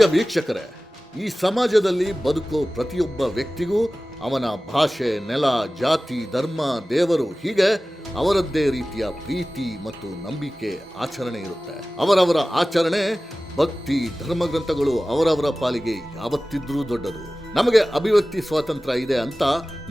ಪ್ರಿಯ ವೀಕ್ಷಕರೇ, ಈ ಸಮಾಜದಲ್ಲಿ ಬದುಕೋ ಪ್ರತಿಯೊಬ್ಬ ವ್ಯಕ್ತಿಗೂ ಅವನ ಭಾಷೆ, ನೆಲ, ಜಾತಿ, ಧರ್ಮ, ದೇವರು ಹೀಗೆ ಅವರದ್ದೇ ರೀತಿಯ ಪ್ರೀತಿ ಮತ್ತು ನಂಬಿಕೆ ಆಚರಣೆ ಇರುತ್ತೆ. ಅವರವರ ಆಚರಣೆ ಭಕ್ತಿ, ಧರ್ಮಗ್ರಂಥಗಳು ಅವರವರ ಪಾಲಿಗೆ ಯಾವತ್ತಿದ್ರೂ ದೊಡ್ಡದು. ನಮಗೆ ಅಭಿವ್ಯಕ್ತಿ ಸ್ವಾತಂತ್ರ್ಯ ಇದೆ ಅಂತ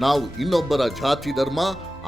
ನಾವು ಇನ್ನೊಬ್ಬರ ಜಾತಿ, ಧರ್ಮ,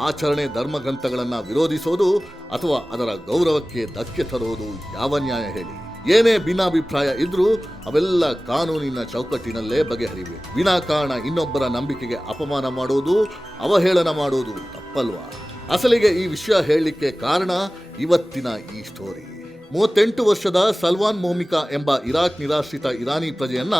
ಆಚರಣೆ ಧರ್ಮ ಗ್ರಂಥಗಳನ್ನು ವಿರೋಧಿಸೋದು ಅಥವಾ ಅದರ ಗೌರವಕ್ಕೆ ಧಕ್ಕೆ ತರೋದು ಯಾವ ನ್ಯಾಯ ಹೇಳಿ? ಏನೇ ಭಿನ್ನಾಭಿಪ್ರಾಯ ಇದ್ರೂ ಅವೆಲ್ಲ ಕಾನೂನಿನ ಚೌಕಟ್ಟಿನಲ್ಲೇ ಬಗೆಹರಿವೆ. ವಿನಾಕಾರಣ ಇನ್ನೊಬ್ಬರ ನಂಬಿಕೆಗೆ ಅಪಮಾನ ಮಾಡೋದು, ಅವಹೇಳನ ಮಾಡೋದು ತಪ್ಪಲ್ವಾ? ಅಸಲಿಗೆ ಈ ವಿಷಯ ಹೇಳಲಿಕ್ಕೆ ಕಾರಣ ಇವತ್ತಿನ ಈ ಸ್ಟೋರಿ ಮೂವತ್ತೆಂಟು ವರ್ಷದ ಸಲ್ವಾನ್ ಮೋಮಿಕಾ ಎಂಬ ಇರಾಕ್ ನಿರಾಶ್ರಿತ ಇರಾನಿ ಪ್ರಜೆಯನ್ನ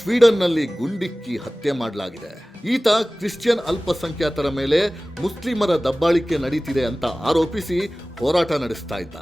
ಸ್ವೀಡನ್ನಲ್ಲಿ ಗುಂಡಿಕ್ಕಿ ಹತ್ಯೆ ಮಾಡಲಾಗಿದೆ. ಈತ ಕ್ರಿಶ್ಚಿಯನ್ ಅಲ್ಪಸಂಖ್ಯಾತರ ಮೇಲೆ ಮುಸ್ಲಿಮರ ದಬ್ಬಾಳಿಕೆ ನಡೀತಿದೆ ಅಂತ ಆರೋಪಿಸಿ ಹೋರಾಟ ನಡೆಸ್ತಾ ಇದ್ದ.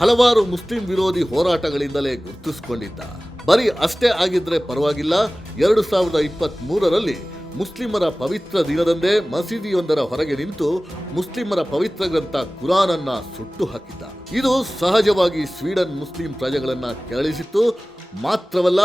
ಹಲವಾರು ಮುಸ್ಲಿಂ ವಿರೋಧಿ ಹೋರಾಟಗಳಿಂದಲೇ ಗುರುತಿಸಿಕೊಂಡಿದ್ದ. ಬರೀ ಅಷ್ಟೇ ಆಗಿದ್ರೆ ಪರವಾಗಿಲ್ಲ, ಎರಡು ಸಾವಿರದ ಇಪ್ಪತ್ತ್ ಮೂರರಲ್ಲಿ ಮುಸ್ಲಿಮರ ಪವಿತ್ರ ದಿನದಂದೇ ಮಸೀದಿಯೊಂದರ ಹೊರಗೆ ನಿಂತು ಮುಸ್ಲಿಮರ ಪವಿತ್ರ ಗ್ರಂಥ ಕುರಾನ್ ಅನ್ನ ಸುಟ್ಟು ಹಾಕಿದ್ದ. ಇದು ಸಹಜವಾಗಿ ಸ್ವೀಡನ್ ಮುಸ್ಲಿಂ ಪ್ರಜೆಗಳನ್ನ ಕೆರಳಿಸಿತ್ತು. ಮಾತ್ರವಲ್ಲ,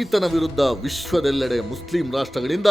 ಈತನ ವಿರುದ್ಧ ವಿಶ್ವದೆಲ್ಲೆಡೆ ಮುಸ್ಲಿಂ ರಾಷ್ಟ್ರಗಳಿಂದ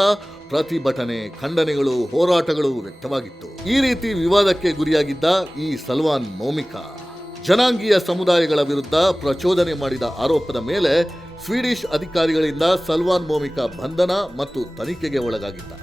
ಪ್ರತಿಭಟನೆ, ಖಂಡನೆಗಳು, ಹೋರಾಟಗಳು ವ್ಯಕ್ತವಾಗಿತ್ತು. ಈ ರೀತಿ ವಿವಾದಕ್ಕೆ ಗುರಿಯಾಗಿದ್ದ ಈ ಸಲ್ವಾನ್ ಮೋಮಿಕಾ ಜನಾಂಗೀಯ ಸಮುದಾಯಗಳ ವಿರುದ್ಧ ಪ್ರಚೋದನೆ ಮಾಡಿದ ಆರೋಪದ ಮೇಲೆ ಸ್ವೀಡಿಷ್ ಅಧಿಕಾರಿಗಳಿಂದ ಸಲ್ವಾನ್ ಮೋಮಿಕಾ ಬಂಧನ ಮತ್ತು ತನಿಖೆಗೆ ಒಳಗಾಗಿದ್ದ.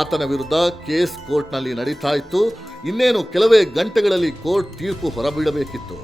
ಆತನ ವಿರುದ್ಧ ಕೇಸ್ ಕೋರ್ಟ್ನಲ್ಲಿ ನಡೀತಾ ಇತ್ತು ಇನ್ನೇನು ಕೆಲವೇ ಗಂಟೆಗಳಲ್ಲಿ ಕೋರ್ಟ್ ತೀರ್ಪು ಹೊರಬಿಡಬೇಕಿತ್ತು.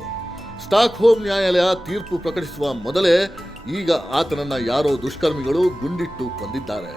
ಸ್ಟಾಕ್ ಹೋಮ್ ನ್ಯಾಯಾಲಯ ತೀರ್ಪು ಪ್ರಕಟಿಸುವ ಮೊದಲೇ ಈಗ ಆತನನ್ನ ಯಾರೋ ದುಷ್ಕರ್ಮಿಗಳು ಗುಂಡಿಟ್ಟು ಕೊಂದಿದ್ದಾರೆ.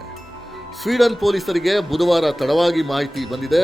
ಸ್ವೀಡನ್ ಪೊಲೀಸರಿಗೆ ಬುಧವಾರ ತಡವಾಗಿ ಮಾಹಿತಿ ಬಂದಿದೆ.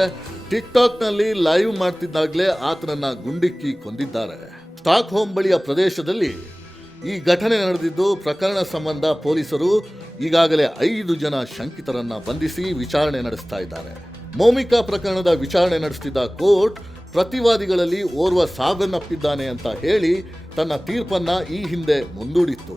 ಟಿಕ್ಟಾಕ್ನಲ್ಲಿ ಲೈವ್ ಮಾಡ್ತಿದ್ದಾಗಲೇ ಆತನನ್ನ ಗುಂಡಿಕ್ಕಿ ಕೊಂದಿದ್ದಾರೆ. ಸ್ಟಾಕ್ ಹೋಮ್ ಬಳಿಯ ಪ್ರದೇಶದಲ್ಲಿ ಈ ಘಟನೆ ನಡೆದಿದ್ದು ಪ್ರಕರಣ ಸಂಬಂಧ ಪೊಲೀಸರು ಈಗಾಗಲೇ ಐದು ಜನ ಶಂಕಿತರನ್ನ ಬಂಧಿಸಿ ವಿಚಾರಣೆ ನಡೆಸ್ತಾ ಇದ್ದಾರೆ. ಮೌಮಿಕಾ ಪ್ರಕರಣದ ವಿಚಾರಣೆ ನಡೆಸುತ್ತಿದ್ದ ಕೋರ್ಟ್ ಪ್ರತಿವಾದಿಗಳಲ್ಲಿ ಓರ್ವ ಸಾವನ್ನಪ್ಪಿದ್ದಾನೆ ಅಂತ ಹೇಳಿ ತನ್ನ ತೀರ್ಪನ್ನ ಈ ಹಿಂದೆ ಮುಂದೂಡಿತ್ತು.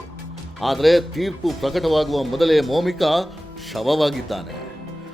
ಆದರೆ ತೀರ್ಪು ಪ್ರಕಟವಾಗುವ ಮೊದಲೇ ಮೋಮಿಕಾ ಶವವಾಗಿದ್ದಾನೆ.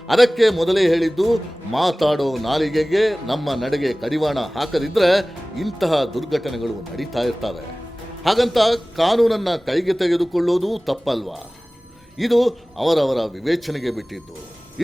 ಅದಕ್ಕೆ ಮೊದಲೇ ಹೇಳಿದ್ದು, ಮಾತಾಡೋ ನಾಲಿಗೆಗೆ ನಮ್ಮ ನಡೆಗೆ ಕಡಿವಾಣ ಹಾಕದಿದ್ರೆ ಇಂತಹ ದುರ್ಘಟನೆಗಳು ನಡೀತಾ ಇರ್ತವೆ. ಹಾಗಂತ ಕಾನೂನನ್ನು ಕೈಗೆ ತೆಗೆದುಕೊಳ್ಳೋದು ತಪ್ಪಲ್ವಾ? ಇದು ಅವರವರ ವಿವೇಚನೆಗೆ ಬಿಟ್ಟಿದ್ದು.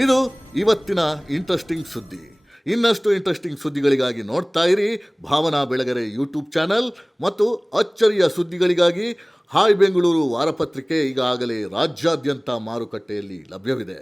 ಇದು ಇವತ್ತಿನ ಇಂಟ್ರೆಸ್ಟಿಂಗ್ ಸುದ್ದಿ. ಇನ್ನಷ್ಟು ಇಂಟ್ರೆಸ್ಟಿಂಗ್ ಸುದ್ದಿಗಳಿಗಾಗಿ ನೋಡ್ತಾ ಇರಿ ಭಾವನಾ ಬೆಳಗರೆ ಯೂಟ್ಯೂಬ್ ಚಾನಲ್ ಮತ್ತು ಅಚ್ಚರಿಯ ಸುದ್ದಿಗಳಿಗಾಗಿ ಹಾಯ್ ಬೆಂಗಳೂರು ವಾರಪತ್ರಿಕೆ ಈಗಾಗಲೇ ರಾಜ್ಯಾದ್ಯಂತ ಮಾರುಕಟ್ಟೆಯಲ್ಲಿ ಲಭ್ಯವಿದೆ.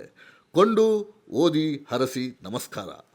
ಕೊಂಡು ಓದಿ ಹರಸಿ ನಮಸ್ಕಾರ.